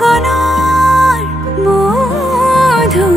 গণর মধুক্ষণ।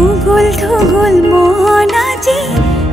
উগুল থুগুল মনাজি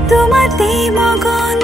তোমাতে মগন।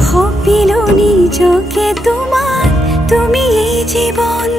ভপিল নিজকে তোমার তুমি এই জীবন।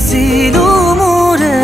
সিঁচিলো মোৰে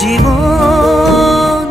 জীৱন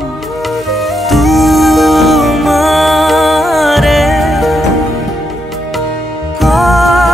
তোমাৰে কপালত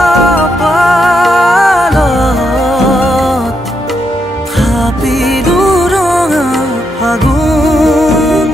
থাপিলো ৰঙা ফাগুন।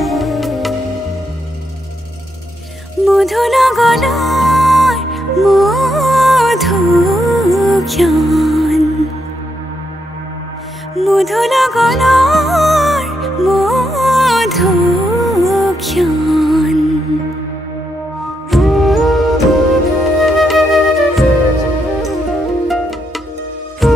মধু লগনৰ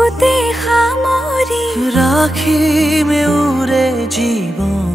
বুকুতে সামৰি ৰাখিমে উৰে জীৱন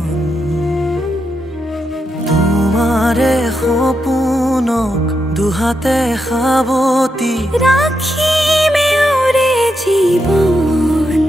তোমাৰে সপোনক দুহাতে সাৱতি ৰাখিমে ওৰে জীৱন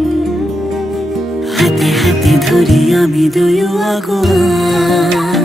হাতে হাতে ধৰি আমি দুয়ো আগুৱাম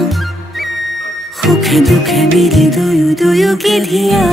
সুখে দুখে মিলি দুয়ো দুয়োকে ধিয়া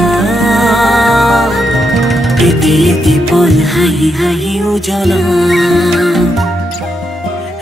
ইতি ইতি পল হাহি হাহি উজলা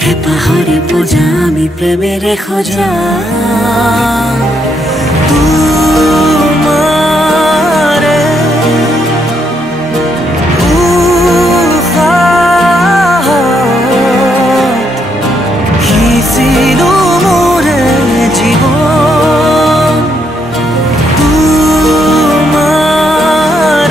হে পাহাড়ে পূজা আমি প্রেমের খোঁজা। তুই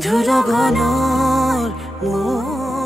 মধুৰ গণৰ মোৰ